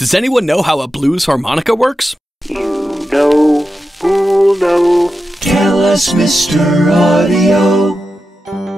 Does anyone know how a blues harmonica works? You know, who'll know? Tell us, Mr. Audio.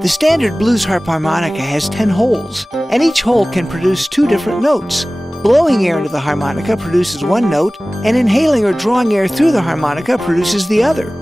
The standard blues harp harmonica has 10 holes, and each hole can produce two different notes. Blowing air into the harmonica produces one note, and inhaling or drawing air through the harmonica produces the other.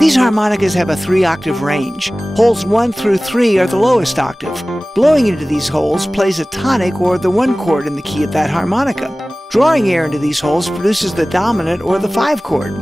These harmonicas have a three octave range. Holes 1 through 3 are the lowest octave. Blowing into these holes plays a tonic or the 1 chord in the key of that harmonica. Drawing air into these holes produces the dominant or the 5 chord.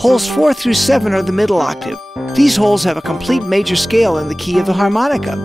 Holes 4 through 7 are the middle octave. These holes have a complete major scale in the key of the harmonica.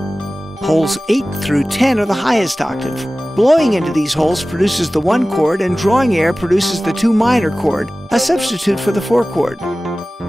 Holes 8 through 10 are the highest octave. Blowing into these holes produces the 1 chord, and drawing air produces the 2 minor chord, a substitute for the 4 chord.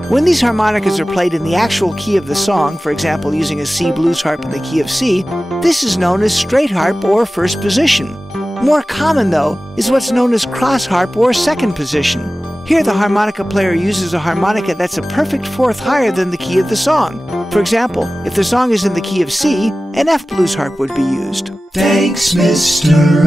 When these harmonicas are played in the actual key of the song, for example using a C blues harp in the key of C, this is known as straight harp or first position. More common, though, is what's known as cross harp or second position. Here, the harmonica player uses a harmonica that's a perfect fourth higher than the key of the song. For example, if the song is in the key of C, an F blues harp would be used. Thanks, Mr.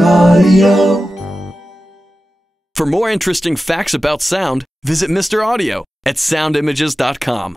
Audio. For more interesting facts about sound, visit Mr. Audio at soundimages.com.